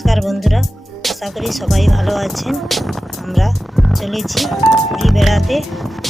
আশা করি সবাই ভালো আছেন। আমরা চলেছি পুরী বেড়াতে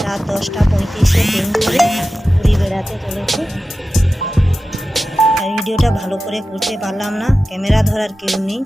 রাত দশটা পঁয়ত্রিশে ট্রেন করে পুরী বেড়াতে চলেছি ভিডিওটা ভালো করে করতে পারলাম না, ক্যামেরা ধরার কেউ নেই।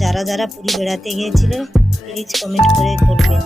যারা যারা পুরী বেড়াতে গিয়েছিলেন প্লিজ কমেন্ট করে বলবেন।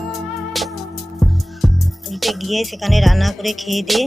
পুরীতে গিয়ে সেখানে রান্না করে খেয়ে দিয়ে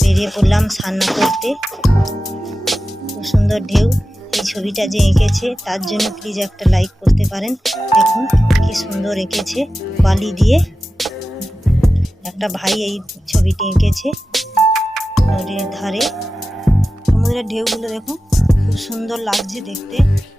বেরিয়ে পড়লাম স্নান করতে খুব সুন্দর ঢেউ। এই ছবিটা যে এঁকেছে, তার জন্য প্লিজ একটা লাইক করতে পারেন। দেখুন কি সুন্দর এঁকেছে বালি দিয়ে। একটা ভাই এই ছবিটি এঁকেছে নদীর ধারে। সমুদ্রের ঢেউগুলো দেখুন, খুব সুন্দর লাগছে দেখতে।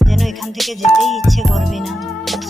যেন এখান থেকে যেতেই ইচ্ছে করবে না।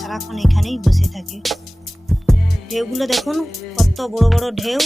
সারাক্ষণ এখানেই বসে থাকি। ঢেউগুলো দেখুন, কত বড় বড় ঢেউ।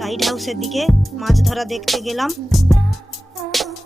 লাইট হাউসের দিকে মাছ ধরা দেখতে গেলাম।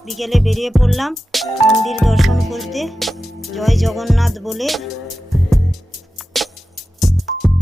বিকেলে বেরিয়ে পড়লাম মন্দির দর্শন করতে। জয় জগন্নাথ বলে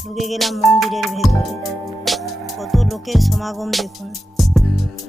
ঢুকে গেলাম মন্দিরের ভেতরে। কত লোকের সমাগম দেখুন।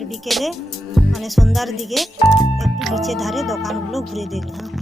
বিকেলে মানে সন্ধ্যার দিকে, একটু নিচে ধারে দোকানগুলো ঘুরে দেখলাম।